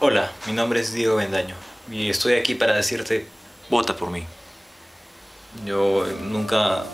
Hola, mi nombre es Diego Bendaño y estoy aquí para decirte, Vota por mí. yo nunca,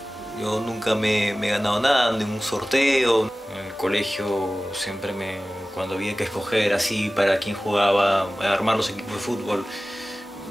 yo nunca me, me he ganado nada, ningún sorteo. En el colegio siempre me, cuando había que escoger así para quién jugaba, armar los equipos de fútbol,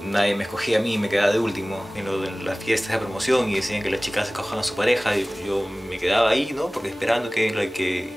nadie me escogía a mí, me quedaba de último en lo las fiestas de promoción y decían que las chicas escojan a su pareja y yo me quedaba ahí, ¿no? Porque esperando que, la- que,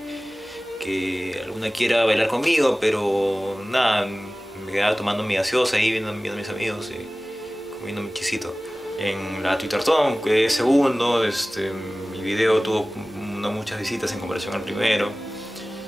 que alguna quiera bailar conmigo, pero nada, me quedaba tomando mi gaseosa ahí, viendo, viendo a mis amigos y comiendo mi chisito. En la Twitterton quedé segundo, este, mi video tuvo no muchas visitas en comparación al primero.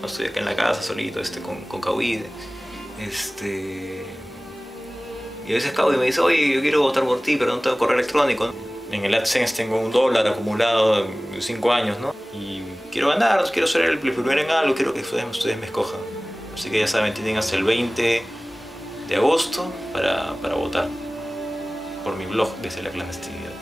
Estoy acá en la casa solito este, con, con Kawide. Este, y a veces Kawide me dice, oye, yo quiero votar por ti, pero no tengo correo electrónico. En el AdSense tengo un dólar acumulado en 5 años, ¿no? Y quiero ganar, quiero ser el primero en algo, quiero que ustedes, ustedes me escojan. Así que ya saben, tienen hasta el 20 de agosto para, para votar por mi blog desde la clandestinidad.